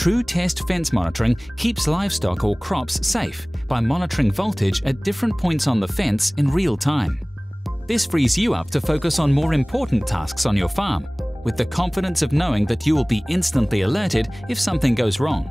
Tru-Test fence monitoring keeps livestock or crops safe by monitoring voltage at different points on the fence in real time. This frees you up to focus on more important tasks on your farm, with the confidence of knowing that you will be instantly alerted if something goes wrong.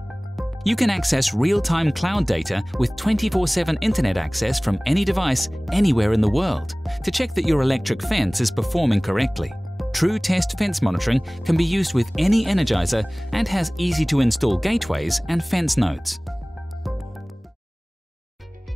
You can access real-time cloud data with 24-7 internet access from any device anywhere in the world to check that your electric fence is performing correctly. Tru-Test fence monitoring can be used with any Energizer and has easy-to-install gateways and fence nodes.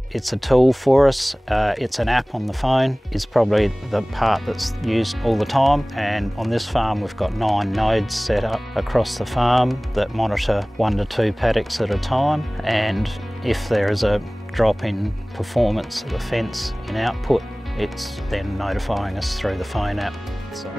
It's a tool for us. Uh, it's an app on the phone. It's probably the part that's used all the time. And on this farm, we've got nine nodes set up across the farm that monitor one to two paddocks at a time. And if there is a drop in performance of the fence in output, it's then notifying us through the phone app. So,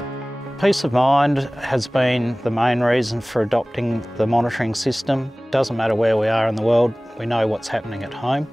Peace of mind has been the main reason for adopting the monitoring system. Doesn't matter where we are in the world, we know what's happening at home.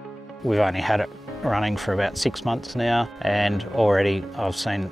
We've only had it running for about six months now and already I've seen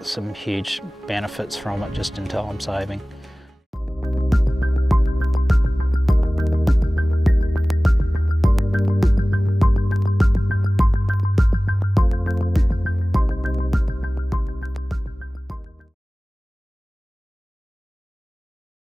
some huge benefits from it just in time saving.